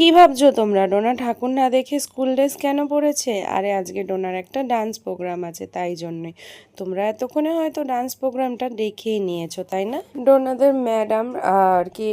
কি ভাবছ তোমরা? ডোনা ঠাকুর না দেখে স্কুল ড্রেস কেন পড়েছে? আরে আজকে ডোনার একটা ডান্স প্রোগ্রাম আছে তাই জন্যই। তোমরা এতক্ষণে হয়তো ডান্স প্রোগ্রামটা দেখেই নিয়েছো তাই না? ডোনাদের ম্যাডাম আর কি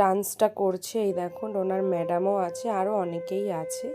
ডান্সটা করছে। এই দেখো ডোনার ম্যাডামও আছে আরও অনেকেই আছে।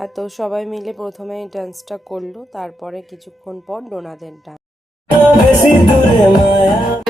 আর তো সবাই মিলে প্রথমে এই ডান্সটা করল তারপরে কিছুক্ষণ পর ডোনাদের ডান্স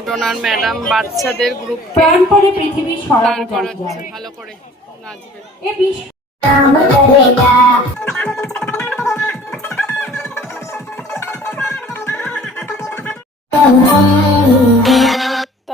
ডোনার ম্যাডাম বাচ্চাদের গ্রুপ প্রাণপণে পৃথিবী দাঁড় সরানো ভালো করে। নাচবে এ বিশ্ব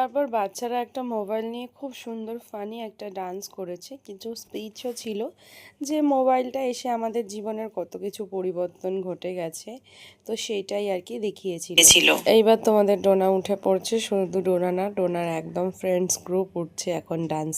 তারপর বাচ্চারা একটা মোবাইল নিয়ে খুব সুন্দর ফানি একটা ডান্স করেছে। কিছু স্পিচও ছিল যে মোবাইলটা এসে আমাদের জীবনের কত কিছু পরিবর্তন ঘটে গেছে। তো সেইটাই আর কি দেখিয়েছিল। এইবার তোমাদের ডোনা উঠে পড়ছে। শুধু ডোনা না ডোনার একদম ফ্রেন্ডস গ্রুপ উঠছে এখন ডান্স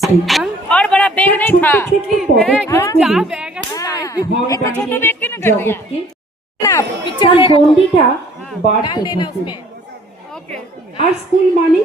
আর স্কুল মানে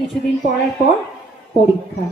কিছুদিন পড়ার পর পরীক্ষা।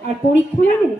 আর পরীক্ষা মানে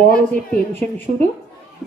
বড়দের টেনশন শুরু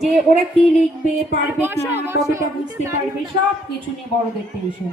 যে ওরা কি লিখবে পারবে কি কতটা বুঝতে পারবে সব কিছু নিয়ে বড়দের টেনশন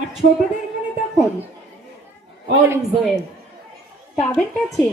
আর ছোটদের মানে তখন অল ইজ ওয়েল তাদের কাছে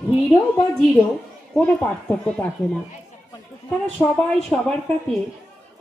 হিরো বা জিরো কোনো পার্থক্য থাকে না। তারা সবাই সবার কাছে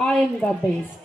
আই এম দ্য বেস্ট।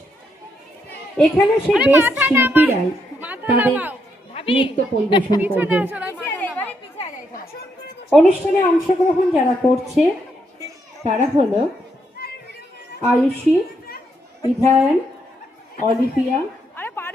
এখানে সেই বেস্ট শিল্পীরাই তাদের নৃত্য পরিবেশন করবে। অনুষ্ঠানে অংশগ্রহণ যারা করছে তারা হলো আয়ুষী বিধায়ন অলিভিয়া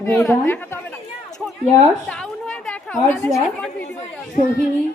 বেদান ইয়াশ আজরা সোহিনী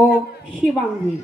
ও শিবাঙ্গী।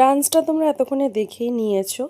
ডান্সটা তোমরা এতক্ষণে দেখেই নিয়েছো।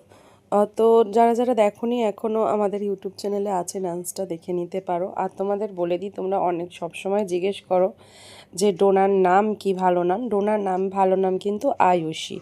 তো যারা যারা দেখোনি এখনও আমাদের ইউটিউব চ্যানেলে আছে, ডান্সটা দেখে নিতে পারো। আর তোমাদের বলে দিই, তোমরা অনেক সবসময় জিজ্ঞেস করো যে, ডোনার নাম কি ভালো নাম? ডোনার নাম, ভালো নাম কিন্তু আয়ুষী।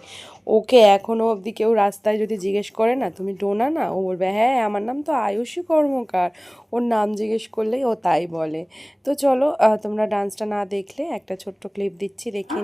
ওকে এখনও অবধি কেউ রাস্তায় যদি জিজ্ঞেস করে না, তুমি ডোনা না? ও বলবে হ্যাঁ আমার নাম তো আয়ুষী কর্মকার। ওর নাম জিজ্ঞেস করলেই ও তাই বলে। তো চলো তোমরা ডান্সটা না দেখলে একটা ছোট্ট ক্লিপ দিচ্ছি, দেখে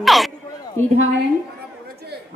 বিধায়ন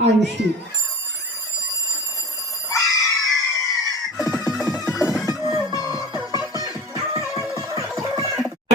আয়ুষী।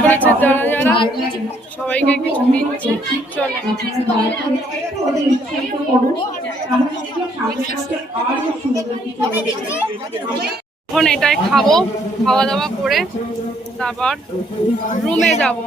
করেছে যারা যারা সবাইকে কিছু দিচ্ছে, চলো। এখন এটাই খাব খাওয়া দাওয়া করে তারপর রুমে যাব।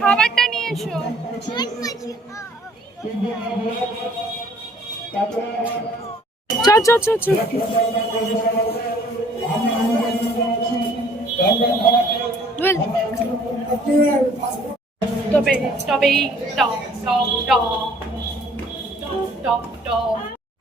খাবারটা নিয়ে এসো। চ চ চ চ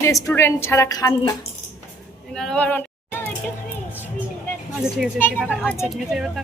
রেস্টুরেন্ট ছাড়া খান না। আবার আচ্ছা ঠিক আছে আচ্ছা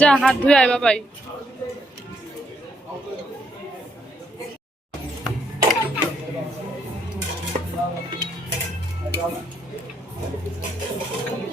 যা, হাত ধুয়ে আয়, বাবাই।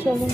চলো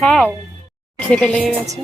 খাও। খেতে লেগে গেছে।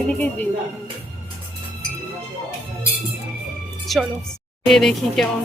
এদিকেই দিই চলো দেখি কেমন।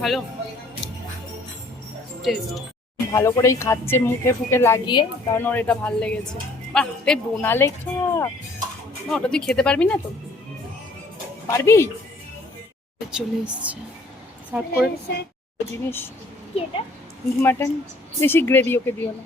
ভালো। ভালো করেই খাচ্ছে মুখে ফুকে লাগিয়ে, কারণ ওর এটা ভালো লেগেছে। বাহ হাতে ডোনা লেখা। না ওটা তুই খেতে পারবি না তো? পারবি? চলে এসছে। সার্ভ করে দিছে জিনিস। মাটন বেশি গ্রেভি ওকে দিও না।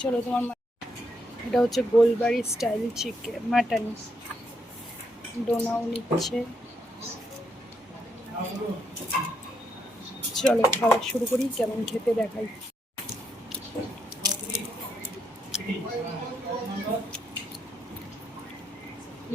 চলো তোমার এটা হচ্ছে গোলবাড়ি স্টাইল চিকেন মাটন ডোনাও নিচ্ছে। চলো খাওয়া শুরু করি কেমন খেতে দেখাই।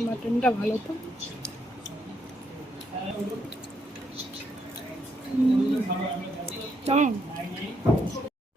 মাটনটা ভালো তো।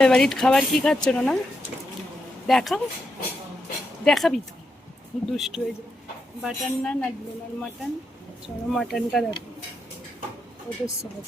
ফেভারিট খাবার কি খাচ্ছ না দেখাও। দেখাবি তো। দুষ্টু হয়ে যায় বাটার নান আর ডোনার মাটন? চলো মাটনটা দেখো। কত সফট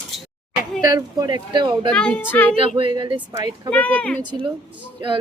একটার পর একটা অর্ডার দিচ্ছে। এটা হয়ে গেলে স্পাইট খাবে। প্রথমে ছিল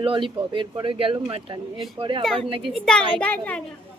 ললিপপ এরপরে গেল মাটন এরপরে আবার নাকি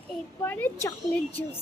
এরপরে চকলেট জুস।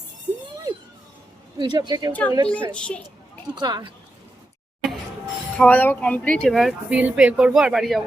খাওয়া দাওয়া কমপ্লিট এবার বিল পে করব আর বাড়ি যাব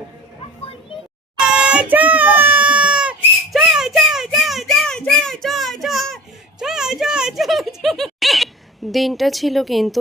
দিনটা ছিল কিন্তু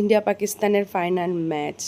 ইন্ডিয়া পাকিস্তানের ফাইনাল ম্যাচ,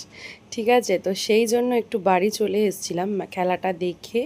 ঠিক আছে? তো সেই জন্য একটু বাড়ি চলে এসেছিলাম খেলাটা দেখে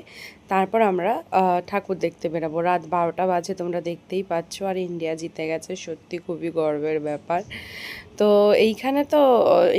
তারপর আমরা ঠাকুর দেখতে বেরাবো। রাত বারোটা বাজে, তোমরা দেখতেই পাচ্ছ, আর ইন্ডিয়া জিতে গেছে। সত্যি খুবই গর্বের ব্যাপার। তো এইখানে তো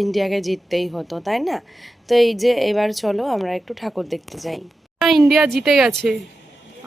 ইন্ডিয়াকে জিততেই হতো, তাই না? তো এই যে, এবার চলো আমরা একটু ঠাকুর দেখতে যাই। ইন্ডিয়া জিতে গেছে।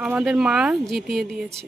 আমাদের মা জিতিয়ে দিয়েছে।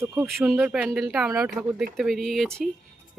তো খুব সুন্দর প্যান্ডেলটা আমরাও ঠাকুর দেখতে বেরিয়ে গেছি।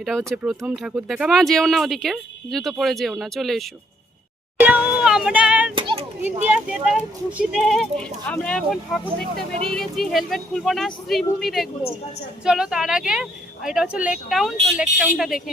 এটা হচ্ছে প্রথম ঠাকুর দেখা। মা, যেও না ওদিকে, জুতো পরে যেও না, চলে এসো। আমরা খুশিতে আমরা এখন ঠাকুর দেখতে বেরিয়ে হেলমেট খুলবো না দেখব। চলো তার আগে এটা হচ্ছে লেক টাউন, তো লেক টাউনটা দেখে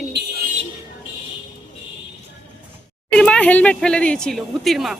মা হেলমেট ফেলে দিয়েছিল ভূতির মা।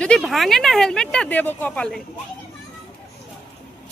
যদি ভাঙে না, হেলমেটটা দেবো কপালে।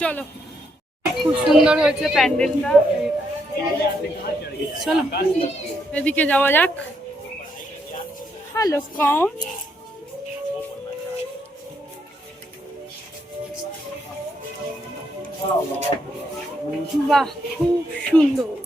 চলো। খুব সুন্দর হয়েছে প্যান্ডেলটা। চলো, এদিকে যাওয়া যাক। হ্যালো, কম। বাহ, খুব সুন্দর।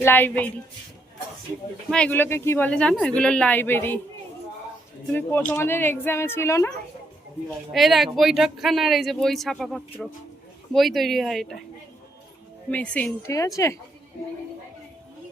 লাইব্রেরি। মা, এগুলোকে কি বলে জানো? এগুলো লাইব্রেরি। তুমি প- তোমাদের এক্সামে ছিল না? এই দেখ, বৈঠকখানার এই যে বই ছাপাপত্র, বই তৈরি হয় এটা। মেশিন, ঠিক আছে?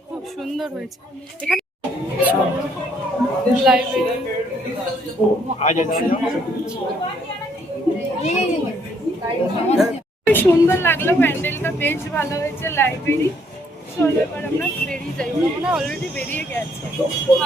খুব সুন্দর হয়েছে। এখানে সুন্দর লাগল, প্যান্ডেলটা বেশ ভালো হয়েছে লাইব্রেরি। আমরা বেরিয়ে যাই, ওরা অলরেডি বেরিয়ে গেছে।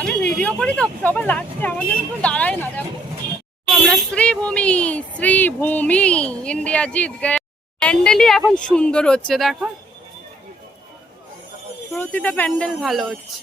আমি ভিডিও করি তো, সবার লাস্টে জন্য কেউ দাঁড়ায় না, দেখো। আমরা শ্রীভূমি শ্রীভূমি, ইন্ডিয়া জিত প্যান্ডেলই এখন সুন্দর হচ্ছে, দেখো। প্রতিটা প্যান্ডেল ভালো হচ্ছে।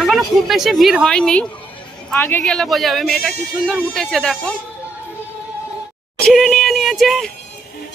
এখনও খুব বেশি ভিড় হয়নি। আগে গেলে বোঝাবে, মেয়েটা কি সুন্দর উঠেছে, দেখো। ছিঁড়ে নিয়ে নিয়েছে।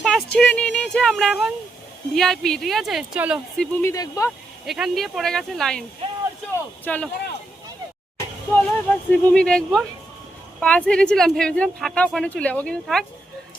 পাশ ছিঁড়ে নিয়ে নিয়েছে, আমরা এখন ভিআইপি ঠিক আছে? চলো, শিবভূমি দেখব, এখান দিয়ে পড়ে গেছে লাইন চলো। চলো, এবার শিবভূমি দেখব। পাশ হেরেছিলাম ভেবেছিলাম ফাঁকা ওখানে চলে যাব, কিন্তু থাক,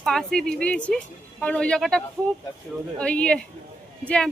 পাশেই দিয়ে দিয়েছি। কারণ ওই জায়গাটা খুব ইয়ে জ্যাম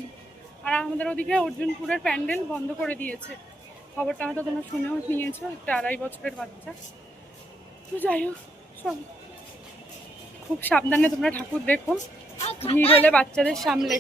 আর আমাদের ওদিকে অর্জুনপুরের প্যান্ডেল বন্ধ করে দিয়েছে। খবরটা হয়তো তোমরা শুনেও নিয়েছো, একটা আড়াই বছরের বাচ্চা। তো যাই হোক সব খুব সাবধানে তোমরা ঠাকুর দেখো। ভিড় হলে বাচ্চাদের সামলে।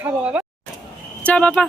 খাব বাবা। চা বাবা,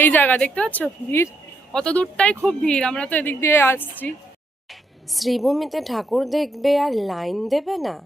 এই জায়গা দেখতে পাচ্ছ? ভিড়। অত দূরটাই খুব ভিড়, আমরা তো এদিক দিয়ে আসছি। শ্রীভূমিতে ঠাকুর দেখবে আর লাইন দেবে না।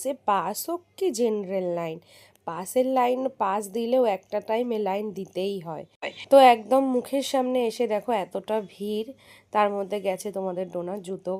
সে পাস হোক কি জেনারেল লাইন পাসের লাইন পাস দিলেও একটা টাইমে লাইন দিতেই হয়। তো একদম মুখের সামনে এসে দেখো এতটা ভিড়, তার মধ্যে গেছে তোমাদের ডোনার জুতো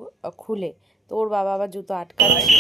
খুলে। তো ওর বাবা আবার জুতো আটকাচ্ছে।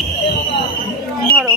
ধরো।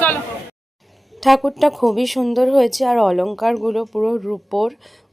চলো। ঠাকুরটা খুবই সুন্দর হয়েছে আর অলঙ্কারগুলো পুরো রূপোর।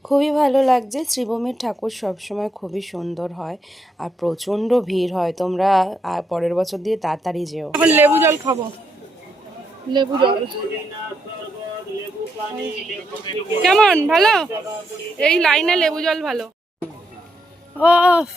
খুবই ভালো লাগছে। শ্রীভূমির ঠাকুর সবসময় খুবই সুন্দর হয় আর প্রচণ্ড ভিড় হয় তোমরা পরের বছর দিয়ে তাড়াতাড়ি যেও। লেবু জল খাব। লেবু জল। কেমন, ভালো? এই লাইনে লেবু জল ভালো। ও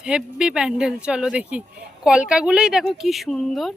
হেভি প্যান্ডেল, চলো দেখি। কলকাগুলোই দেখো কি সুন্দর।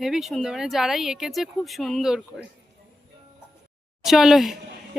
হেভি সুন্দর মানে যারাই এঁকেছে খুব সুন্দর করে। চলো,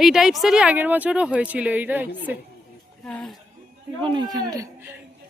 এই টাইপসেরই আগের বছরও হয়েছিল, এই টাইপসের হ্যাঁ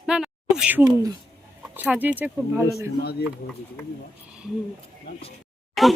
না না, খুব সুন্দর। সাজিয়েছে খুব ভালো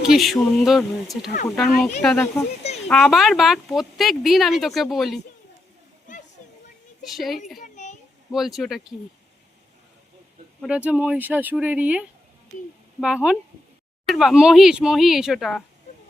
কি সুন্দর হয়েছে ঠাকুরটার মুখটা দেখো। আবার বাঘ, প্রত্যেক দিন আমি তোকে বলি। সেই বলছি ওটা কি? ওটা হচ্ছে মহিষাসুরের ইয়ে বাহন। মহিষ মহিষ ওটা।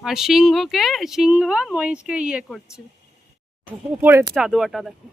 আর সিংহকে, সিংহ মহিষকে ইয়ে করছে। উপরের চাদুয়াটা দেখো।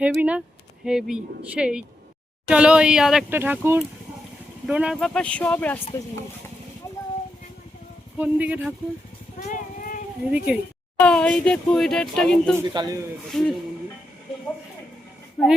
হেভি না? হেভি, সেই। চলো এই আর একটা ঠাকুর। ডোনার বাবা সব রাস্তা চিনি কোন দিকে ঠাকুর? এদিকে। এই দেখো, এটা একটা কিন্তু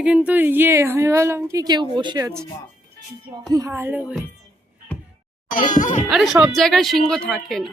কিন্তু ইয়ে আমি ভাবলাম কি কেউ বসে আছে। ভালো আরে, সব জায়গায় সিংহ থাকে না।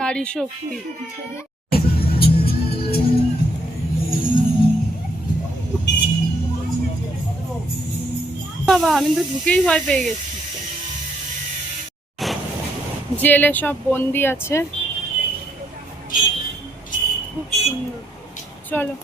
নারী শক্তি। বাবা, আমি তো ঢুকেই ভয় পেয়ে গেছি। জেলে সব বন্দি আছে। খুব সুন্দর। চলো।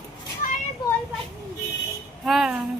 হ্যাঁ হ্যাঁ।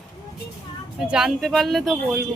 জানতে পারলে তো বলব।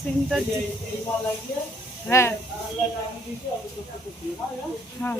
সেন্টার হ্যাঁ। হ্যাঁ।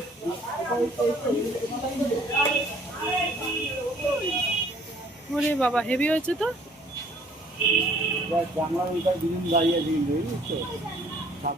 ওরে বাবা, হেভি হয়েছে তো?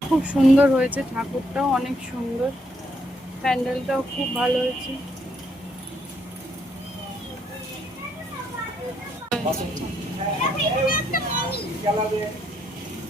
খুব সুন্দর হয়েছে, ঠাকুরটাও অনেক সুন্দর। প্যান্ডেলটাও খুব ভালো হয়েছে।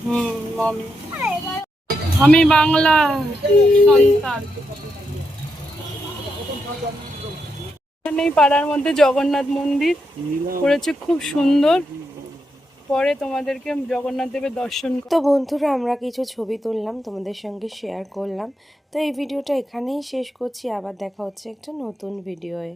হুম আমি বাংলা সন্তান। এখানেই পাড়ার মধ্যে জগন্নাথ মন্দির করেছে খুব সুন্দর। পরে তোমাদেরকে জগন্নাথ দেবের দর্শন তো বন্ধুরা, আমরা কিছু ছবি তুললাম, তোমাদের সঙ্গে শেয়ার করলাম। তো এই ভিডিওটা এখানেই শেষ করছি, আবার দেখা হচ্ছে একটা নতুন ভিডিওয়ে